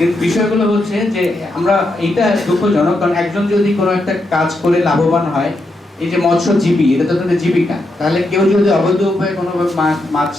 কিন্তু বিষয়গুলো হচ্ছে যে আমরা এটা দুঃখজনক, কারণ একজন যদি কোনো একটা কাজ করে লাভবান হয়, এই যে মৎস্যজীবী, এটা তো তাদের জীবিকা, তাহলে কেউ যদি অবৈধ উপায়ে কোনো মাছ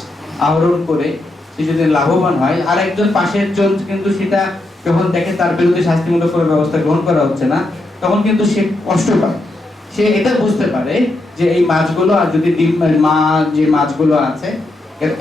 আহরণ করে, সে যদি লাভবান হয় আর একজন পাশের জন কিন্তু সেটা যখন দেখে তার বিরুদ্ধে শাস্তিমূলক কোনো ব্যবস্থা গ্রহণ করা হচ্ছে না, তখন কিন্তু সে কষ্ট পায়। সে এটা বুঝতে পারে যে এই মাছগুলো আর যদি ডিম, মা, যে মাছগুলো আছে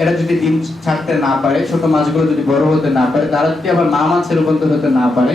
এরা যদি ডিম ছাড়তে না পারে, ছোট মাছগুলো যদি বড় হতে না পারে, তারা যদি আবার মা মাছে রূপান্তর হতে না পারে,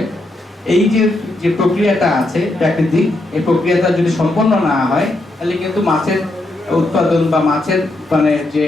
এই যে যে প্রক্রিয়াটা আছে প্রাকৃতিক, এই প্রক্রিয়াটা যদি সম্পন্ন না হয়, তাহলে কিন্তু মাছের উৎপাদন বা মাছের মানে যে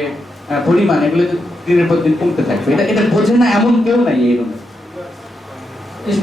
পরিমাণ, এগুলো দিনের পর দিন কমতে থাকবে। এটা এটা বোঝে না এমন কেউ নাই এই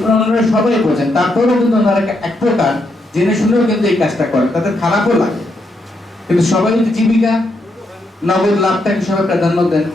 ওনারা সবাই বোঝেন। তারপরেও কিন্তু এক প্রকার জেনে শুনেও কিন্তু এই কাজটা করেন। তাদের খারাপও লাগে। কিন্তু সবাই যদি জীবিকা নগদ লাভটাকে সবাই প্রাধান্য দেন।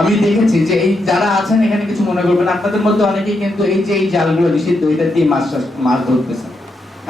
আমি দেখেছি যে এই যারা আছেন, এখানে কিছু মনে করবেন আপনাদের মধ্যে অনেকেই কিন্তু এই যে এই জালগুলো নিষিদ্ধ, এটা দিয়ে মাছ মাছ ধরতেছেন।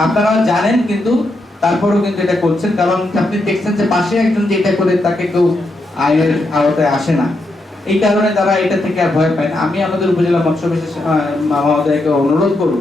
আপনারা জানেন কিন্তু, তারপরেও কিন্তু এটা করছেন। কারণ আপনি দেখছেন যে পাশে একজন যে এটা করে তাকে কেউ আইনের আওতায় আসে না। এই কারণে তারা এটা থেকে আর ভয় পায় না। আমি আমাদের উপজেলা মৎস্য বিশেষ মহোদয়কে অনুরোধ করব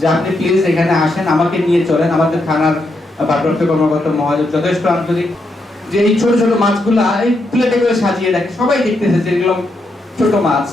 যে আপনি প্লিজ এখানে আসেন, আমাকে নিয়ে চলেন। আমাদের থানার ভারপ্রাপ্ত কর্মকর্তা মহোদয় যথেষ্ট আন্তরিক যে এই ছোট ছোট মাছগুলা এই প্লেটে করে সাজিয়ে রাখে। সবাই দেখতেছে যে এগুলো ছোট মাছ।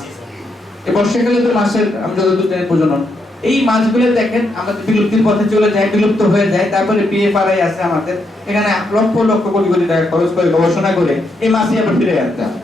এই বর্ষাকালে তো মাছের আমি যতদূর জানি প্রজনন। এই মাছগুলো দেখেন আমাদের বিলুপ্তির পথে চলে যায় বিলুপ্ত হয়ে যায় তারপরে বিয়ে পাড়াই আছে আমাদের। এখানে লক্ষ লক্ষ কোটি কোটি টাকা খরচ করে গবেষণা করে এই মাছই আবার ফিরে আনতে হবে।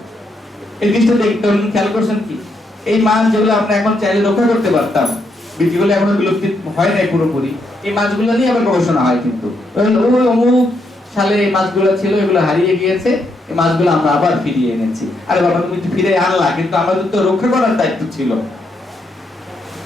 এই জিনিসটা দেখতে খেয়াল করছেন কি? এই মাছ যেগুলো আমরা এখন চাইলে রক্ষা করতে পারতাম, যেগুলো এখনও বিলুপ্তি হয় নাই পুরোপুরি, এই মাছগুলো নিয়ে আবার গবেষণা হয় কিন্তু। ওই অমুক সালে এই মাছগুলো ছিল, এগুলো হারিয়ে গিয়েছে, এই মাছগুলো আমরা আবার ফিরিয়ে এনেছি। আরে বাবা, তুমি ফিরে আনলা, কিন্তু আমাদের তো রক্ষা করার দায়িত্ব ছিল।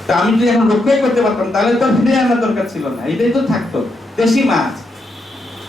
তা আমি যদি এখন রক্ষাই করতে পারতাম, তাহলে তো ফিরে আনার দরকার ছিল না। এটাই তো থাকতো। দেশি মাছ।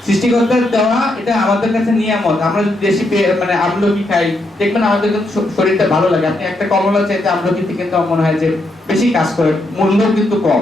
সৃষ্টিকর্তার দেওয়া, এটা আমাদের কাছে নিয়ামত। আমরা যদি দেশি মানে আমলকি খাই, দেখবেন আমাদের কিন্তু শরীরটা ভালো লাগে। আপনি একটা কমলা চাইতে আমলকি থেকে কিন্তু মনে হয় যে বেশি কাজ করে মূল্য কিন্তু কম।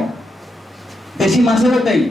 দেশি মাছেরও তাই।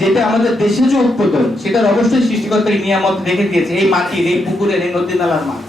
যেটা আমাদের দেশে যে উৎপাদন, সেটার অবশ্যই সৃষ্টিকর্তার নিয়ামত রেখে দিয়েছে। এই মাটির, এই পুকুরের, এই নদী নালার মাছ।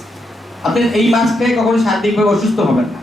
আপনি এই মাছ খেয়ে কখনো শারীরিকভাবে অসুস্থ হবেন না।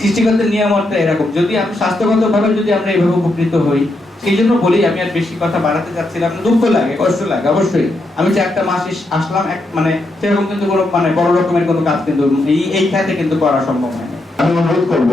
সৃষ্টিকর্তার নিয়ামতটা এরকম। যদি আপনি স্বাস্থ্যগত ভাবে যদি আমরা এইভাবে উপকৃত হই, সেই জন্য বলি, আমি আর বেশি কথা বাড়াতে যাচ্ছিলাম না। দুঃখ লাগে, কষ্ট লাগে, অবশ্যই। আমি যে একটা মাস আসলাম, এক মানে সেরকম কিন্তু কোনো মানে বড় রকমের কোনো কাজ কিন্তু এই এই খাতে কিন্তু করা সম্ভব হয় আমি অনুরোধ করব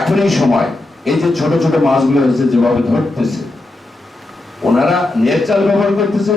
এখন এই সময়। এই যে ছোট ছোট মাছগুলো হয়েছে যেভাবে ধরতেছে ওনারা নেট জাল ব্যবহার করতেছে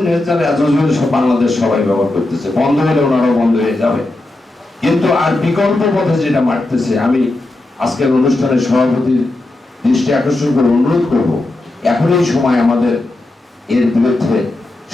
এত সব বাংলাদেশ সবাই ব্যবহার করতেছে। বন্ধ হলে ওনারাও বন্ধ হয়ে যাবে। কিন্তু আর বিকল্প পথে যেটা মারতেছে, আমি আজকের অনুষ্ঠানের সভাপতির দৃষ্টি আকর্ষণ করে অনুরোধ করব, এখন এই সময় আমাদের এর বিরুদ্ধে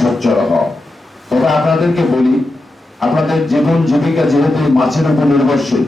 সোচ্চার হওয়া। তবে আপনাদেরকে বলি, আপনাদের জীবন জীবিকা যেহেতু মাছের উপর নির্ভরশীল,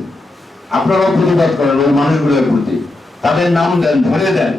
আপনারাও প্রতিবাদ করেন ওই মানুষগুলোর প্রতি। তাদের নাম দেন, ধরে দেন।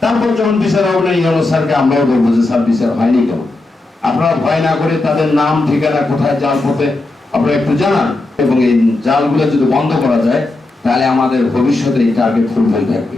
তারপর যখন বিচার হবে না ইয়নো স্যারকে আমরাও বলব যে, স্যার, বিচার হয়নি কেন? আপনারা ভয় না করে তাদের নাম, ঠিকানা, কোথায় জাল পথে আপনারা একটু জানান। এবং এই জালগুলো যদি বন্ধ করা যায়, তাহলে আমাদের ভবিষ্যতে এই টার্গেট ফুলফিল থাকবে।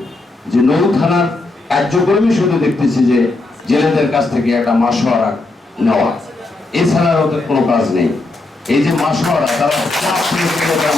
যে নৌ থানার কার্যক্রমই শুধু দেখতেছি যে, জেলেদের কাছ থেকে একটা মাসোয়ারা নেওয়া। এছাড়া ওদের কোনো কাজ নেই। এই যে মাসোয়ারা তারা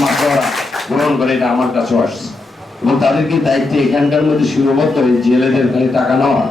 মাসোয়ারা গ্রহণ করে, এটা আমার কাছেও আসছে। এবং তাদেরকে দায়িত্ব এখানকার মধ্যে সীমাবদ্ধ এই জেলেদের খালি টাকা নেওয়া।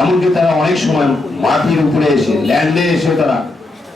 এমনকি তারা অনেক সময় মাটির উপরে এসে ল্যান্ডে এসে তারা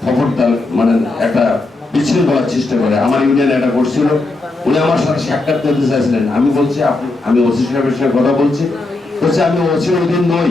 খবরটা মানে একটা বিচ্ছিন্ন করার চেষ্টা করে। আমার ইউনিয়নে এটা করছিল উনি আমার সাথে সাক্ষাৎ করতে চাইছিলেন। আমি বলছি, আপনি, আমি ওসি সাহেবের সঙ্গে কথা বলছি। বলছে, আমি ওসির অধীন নই।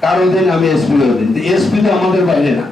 কার অধীন? আমি এসপির অধীন। এসপি তো আমাদের বাইরে না।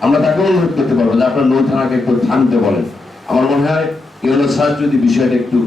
আমরা তাকে অনুরোধ করতে পারব যে আপনার নৌ থানাকে একটু থামতে বলেন। আমার মনে হয় ইউনো স্যার যদি বিষয়টা একটু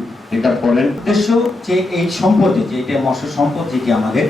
আপ করেন। উদ্দেশ্য যে এই সম্পদে, যে এটা মৎস্য সম্পদ যেটি আমাদের,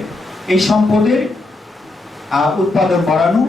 এই সম্পদের উৎপাদন বাড়ানো,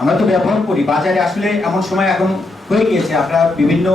আমরা তো ব্যবহার করি। বাজারে আসলে এমন সময় এখন হয়ে গিয়েছে আপনারা বিভিন্ন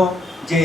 যে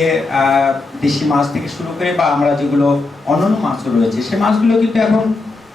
দেশি মাছ থেকে শুরু করে বা আমরা যেগুলো অন্যান্য মাছও রয়েছে, সে মাছগুলো কিন্তু এখন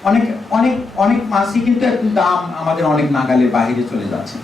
অনেক অনেক অনেক মাছই কিন্তু এখন দাম আমাদের অনেক নাগালের বাইরে চলে যাচ্ছে।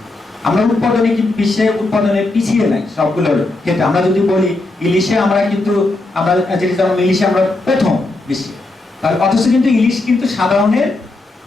আমরা উৎপাদনে বিশ্বে উৎপাদনে পিছিয়ে নাই সবগুলোর ক্ষেত্রে। আমরা যদি বলি, ইলিশে আমরা কিন্তু, আমরা যেটা যেমন ইলিশে আমরা প্রথম বিশ্বে। আর অথচ কিন্তু ইলিশ কিন্তু সাধারণের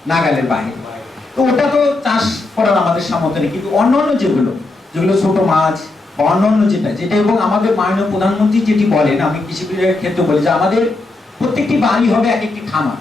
নাগালের বাইরে। তো ওটা তো চাষ করার আমাদের সামর্থ্য নেই। কিন্তু অন্যান্য যেগুলো যেগুলো ছোট মাছ বা অন্যান্য যেটা যেটা এবং আমাদের মাননীয় প্রধানমন্ত্রী যেটি বলেন, আমি কৃষি ক্ষেত্রে বলি যে আমাদের প্রত্যেকটি বাড়ি হবে এক একটি খামার।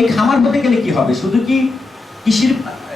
এই খামার হতে গেলে কি হবে? শুধু কি কৃষির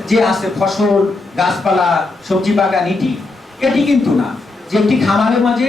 যে আছে ফসল গাছপালা, সবজি বাগান, এটি। এটি কিন্তু না। যে একটি খামারের মাঝে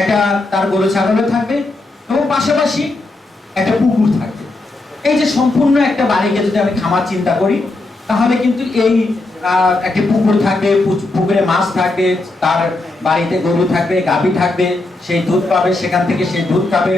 একটা তার গরু ছাগলও থাকবে এবং পাশাপাশি একটা পুকুর থাকবে। এই যে সম্পূর্ণ একটা বাড়িকে যদি আমি খামার চিন্তা করি, তাহলে কিন্তু এই একটি পুকুর থাকবে পুকুরে মাছ থাকবে, তার বাড়িতে গরু থাকবে, গাভী থাকবে, সেই দুধ পাবে, সেখান থেকে সেই দুধ খাবে,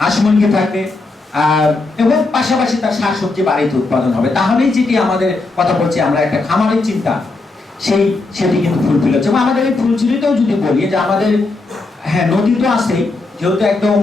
হাঁস মুরগি থাকবে। আর, এবং পাশাপাশি তার শাকসবজি বাড়িতে উৎপাদন হবে। তাহলেই যেটি আমাদের কথা বলছি, আমরা একটা খামারের চিন্তা, সেই, সেটি কিন্তু ফুলফিল হচ্ছে। এবং আমাদের এই ফুলঝুরিতেও যদি বলি, যে আমাদের হ্যাঁ নদী তো আছেই, যেহেতু একদম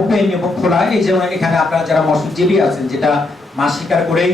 ওপেন এবং খোলা, এই যে এখানে আপনারা যারা মৎস্যজীবী আছেন, যেটা মাছ শিকার করেই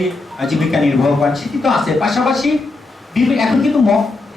জীবিকা নির্বাহ করেন, সেটি তো আছে। পাশাপাশি এখন কিন্তু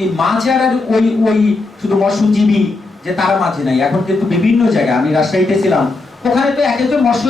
এই মাছ আর ওই ওই শুধু মৎস্যজীবী, যে তার মাঝে নাই। এখন কিন্তু বিভিন্ন জায়গায়, আমি রাজশাহীতে ছিলাম, ওখানে তো এক একজন মৎস্য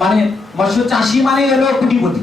মানে মৎস্য চাষি মানে হলো কোটিপতি।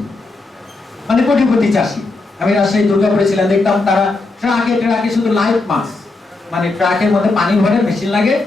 মানে কোটিপতি চাষি। আমি রাজশাহী দুর্গাপুরে ছিলাম, দেখতাম তারা ট্রাকে ট্রাকে শুধু লাইভ মাছ। মানে ট্রাকের মধ্যে পানি ভরে মেশিন লাগে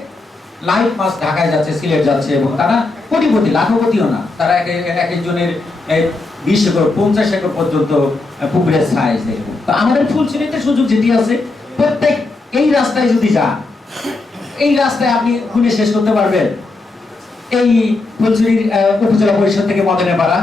লাইভ মাছ ঢাকায় যাচ্ছে, সিলেট যাচ্ছে এবং তারা কোটিপতি, লাখপতিও না। তারা এক, এক- এক একজনের বিশ একর, পঞ্চাশ একর পর্যন্ত পুকুরের সাইজ তো আমাদের ফুলছড়িতে সুযোগ যেটি আছে, প্রত্যেক এই রাস্তায় যদি যান, এই রাস্তায় আপনি খুলে শেষ করতে পারবেন। এই ফুলছড়ির উপজেলা পরিষদ থেকে মদনে পাড়া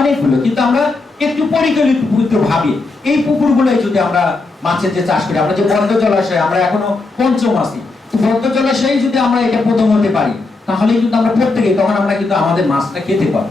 অনেকগুলো। কিন্তু আমরা একটু পরিকল্পিত ভাবে। এই পুকুরগুলোই যদি আমরা মাছের যে চাষ করি, আমরা যে বদ্ধ জলাশয়, আমরা এখনও পঞ্চম আছি। তো বদ্ধ জলাশয়ে যদি আমরা এটা প্রথম হতে পারি তাহলে কিন্তু আমরা প্রত্যেকে তখন আমরা কিন্তু আমাদের মাছটা খেতে পারব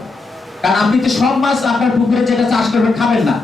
কারণ আপনি তো সব মাছ আপনার পুকুরে যেটা চাষ করবেন, খাবেন না।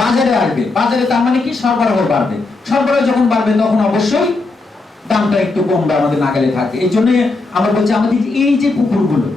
বাজারে আসবে। বাজারে তার মানে কি? সরবরাহ বাড়বে। সরবরাহ যখন বাড়বে, তখন অবশ্যই দামটা একটু কমবে আমাদের নাগালে থাকবে এই জন্য আমরা বলছি, আমাদের এই যে পুকুরগুলো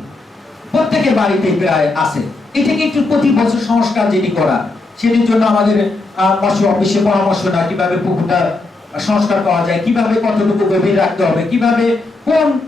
প্রত্যেকের বাড়িতে প্রায় আছে। এটাকে একটু প্রতি বছর সংস্কার যেটি করা সেটির জন্য আমাদের মৎস্য অফিসে পরামর্শ না কীভাবে পুকুরটা সংস্কার করা যায়, কীভাবে কতটুকু গভীর রাখতে হবে, কীভাবে কোন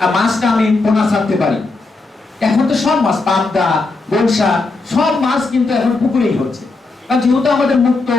মাছটা আমি পোনা ছাড়তে পারি। এখন তো সব মাছ, পাবদা বলসা সব মাছ কিন্তু এখন পুকুরেই হচ্ছে। কারণ যেহেতু আমাদের মুক্ত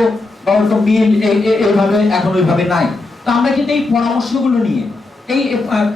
বা মিল এই- এই- এইভাবে এখন ওইভাবে নাই। তো আমরা কিন্তু এই পরামর্শগুলো নিয়ে, এই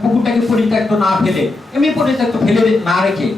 পুকুরটাকে পরিত্যক্ত না ফেলে, এমনি পরিত্যক্ত ফেলে না রেখে,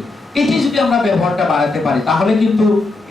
এটি যদি আমরা ব্যবহারটা বাড়াতে পারি, তাহলে কিন্তু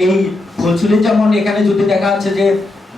এই ফুলছুলির যেমন এখানে যদি দেখা যাচ্ছে যে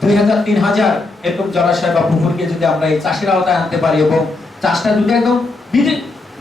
দুই হাজার, তিন হাজার এরকম জলাশয় বা পুকুরকে যদি আমরা এই চাষের আওতায় আনতে পারি এবং চাষটা যদি একদম বিধি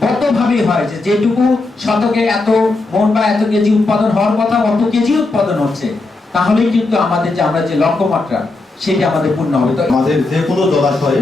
বদ্ধভাবেই হয় যে যেটুকু শতকে এত মন বা এত কেজি উৎপাদন হওয়ার কথা, অত কেজি উৎপাদন হচ্ছে, তাহলেই কিন্তু আমাদের যে আমরা যে লক্ষ্যমাত্রা সেটি আমাদের পূর্ণ হবে। আমাদের যে কোনো জলাশয়ে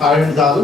কারেন্ট জাল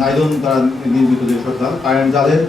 নাইলন দ্বারা নির্মিত যেসব জাল কারেন্ট জালের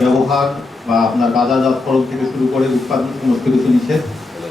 ব্যবহার বা আপনার বাজারজাতকরণ থেকে শুরু করে উৎপাদন সমস্ত কিছু নিষেধ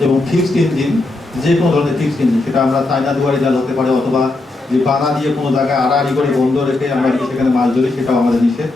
এবং ফিক্সড ইঞ্জিন যে কোনো ধরনের ফিক্সড ইঞ্জিন সেটা আমরা চায়না দুয়ারি জাল হতে পারে অথবা যে বানা দিয়ে কোনো জায়গায় আড়াআড়ি করে বন্ধ রেখে আমরা সেখানে মাছ ধরি, সেটাও আমাদের নিষেধ।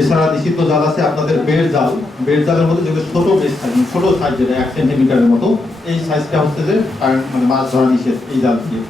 এছাড়া নিষিদ্ধ জাল আছে আপনাদের বেড জাল। বেড জালের মধ্যে যেগুলো ছোট বেশ থাকে ছোট সাইজ যেটা, এক সেন্টিমিটারের মতো, এই সাইজটা হচ্ছে যে মানে মাছ ধরা নিষেধ এই জাল দিয়ে।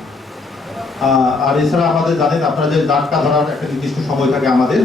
আর এছাড়া আমাদের জানেন, আপনারা যে জাটকা ধরার একটা নির্দিষ্ট সময় থাকে আমাদের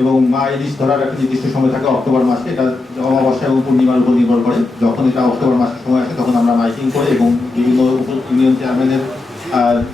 এবং মা ইলিশ ধরার একটা নির্দিষ্ট সময় থাকে অক্টোবর মাসে। এটা অমাবস্যা এবং পূর্ণিমার উপর নির্ভর করে। যখন এটা অক্টোবর মাসের সময় আসে, তখন আমরা মাইকিং করে এবং বিভিন্ন ইউনিয়ন চেয়ারম্যানের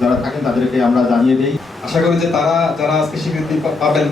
যারা থাকেন তাদেরকে আমরা জানিয়ে দিই। আশা করি যে তারা যারা আজকে স্বীকৃতি পাবেন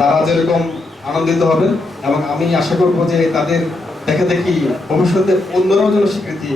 তারা যেরকম আনন্দিত হবেন এবং আমি আশা করব যে তাদের দেখে দেখি ভবিষ্যতে অন্যরাও যেন স্বীকৃতি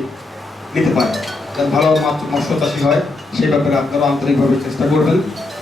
নিতে পারে। যেন ভালো মৎস্য চাষী হয়, সেই ব্যাপারে আপনারা আন্তরিকভাবে চেষ্টা করবেন।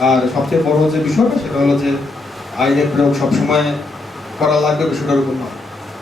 আর সবচেয়ে বড় যে বিষয়টা, সেটা হলো যে আইনের প্রয়োগ সবসময় করা লাগবে, বিষয়টার উপর নয়।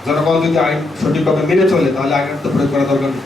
জনগণ যদি আইন সঠিকভাবে মেনে চলে, তাহলে আইনের তো প্রয়োগ করা দরকার নেই।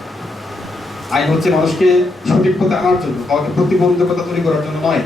আইন হচ্ছে মানুষকে সঠিক পথে আনার জন্য, কাউকে প্রতিবন্ধকতা তৈরি করার জন্য নয়।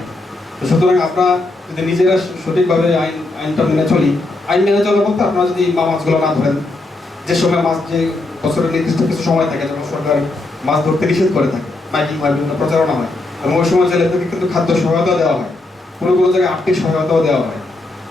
তো সুতরাং আমরা যদি নিজেরা সঠিকভাবে আইন আইনটা মেনে চলি। আইন মেনে চলা বলতে আপনারা যদি মা মাছগুলো না ধরেন, যে সময় মাছ, যে বছরের নির্দিষ্ট কিছু সময় থাকে যখন সরকার মাছ ধরতে নিষেধ করে থাকে, মাইকিং হয়, বিভিন্ন প্রচারণা হয়, এবং ওই সময় জেলে জেলেদেরকে কিন্তু খাদ্য সহায়তা দেওয়া হয়, কোনো কোনো জায়গায় আর্থিক সহায়তাও দেওয়া হয়।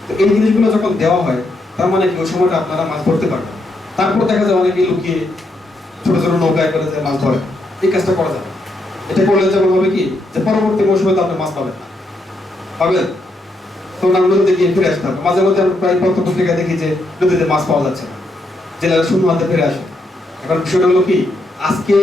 তো এই জিনিসগুলো যখন দেওয়া হয়, তার মানে কি ওই সময়টা আপনারা মাছ ধরতে পারবেন। তারপর দেখা যায় অনেকে লুকিয়ে ছোট ছোট নৌকায় করে যে মাছ ধরে। এই কাজটা করা যাবে এটা করলে যেমন হবে কি, যে পরবর্তী মৌসুমে তো আপনি মাছ পাবেন না। পাবেন? তো না নদীতে গিয়ে ফিরে আসতে হবে মাঝে মধ্যে আমরা প্রায় পত্র পত্রিকায় দেখি যে নদীতে মাছ পাওয়া যাচ্ছে না। জেলেরা শূন্য হাতে ফিরে আসে। এখন বিষয়টা হলো কি, আজকে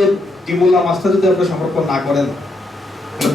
ডিমোলা মাছটা যদি আপনি সংরক্ষণ না করেন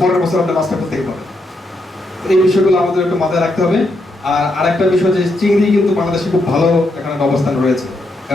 পরের বছর আপনি মাছটা করতেই পারেন এই বিষয়গুলো আমাদের একটু মাথায় রাখতে হবে। আর আরেকটা বিষয় যে চিংড়ি কিন্তু বাংলাদেশে খুব ভালো এখানে অবস্থান রয়েছে।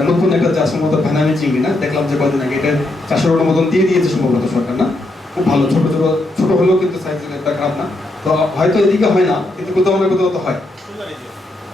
নতুন একটা যা সম্ভবত ভ্যানামি চিংড়ি না, দেখলাম যে কদিন আগে এটা চাষের অনুমোদন দিয়ে দিয়েছে সম্ভবত সরকার না। খুব ভালো, ছোট ছোট ছোট হলেও কিন্তু সাইজ একটা খারাপ না। তো হয়তো এদিকে হয় না, কিন্তু কোথাও না কোথাও তো হয়।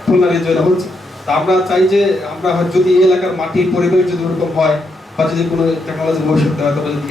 খুলনা রিজনে হচ্ছে তা আমরা চাই যে আমরা হয়- যদি এই এলাকার মাটির পরিবেশ যদি ওরকম হয়, বা যদি কোনো টেকনোলজি ভবিষ্যতে তবে যদি